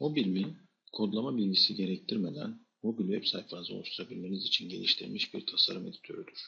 Mobil mi, kodlama bilgisi gerektirmeden mobil web sayfanızı oluşturabilmeniz için geliştirilmiş bir tasarım editörüdür.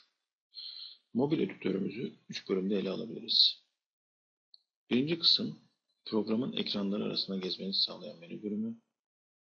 Mobil editörümüzü 3 bölümde ele alabiliriz. Birinci kısım, programın ekranları arasında gezmenizi sağlayan menü bölümü.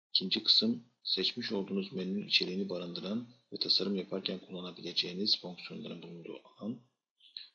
İkinci kısım, seçmiş olduğunuz menünün içeriğini barındıran ve tasarım yaparken kullanabileceğiniz fonksiyonların bulunduğu alan.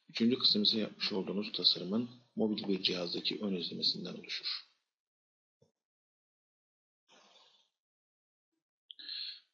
Üçüncü kısım ise yapmış olduğunuz tasarımın mobil bir cihazdaki ön izlemesinden oluşur.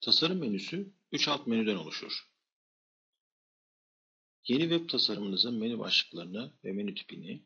Tasarım menüsü 3 alt menüden oluşur. Yeni web tasarımınızın menü başlıklarını ve menü tipini,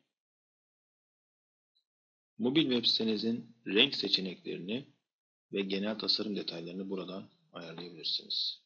mobil web sitenizin renk seçeneklerini ve genel tasarım detaylarını buradan ayarlayabilirsiniz.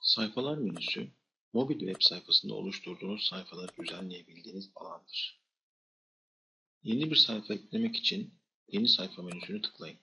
Sayfalar menüsü, mobil web sayfasında oluşturduğunuz sayfaları düzenleyebildiğiniz alandır. Yeni bir sayfa eklemek için Yeni sayfa menüsünü tıklayın.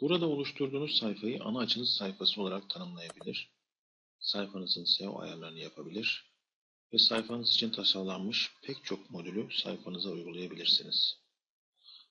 Burada oluşturduğunuz sayfayı ana açılış sayfası olarak tanımlayabilir, sayfanızın SEO ayarlarını yapabilir ve sayfanız için tasarlanmış pek çok modülü sayfanıza uygulayabilirsiniz.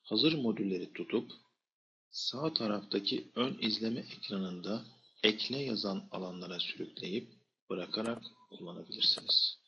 Hazır modülleri tutup sağ taraftaki ön izleme ekranında ekle yazan alanlara sürükleyip bırakarak kullanabilirsiniz.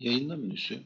Yayınla menüsü,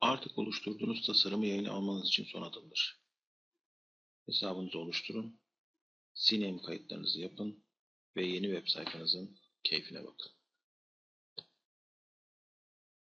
artık oluşturduğunuz tasarımı yayına almanız için son adımdır. Hesabınızı oluşturun, CNAME kayıtlarınızı yapın ve yeni web sayfanızın keyfine bakın.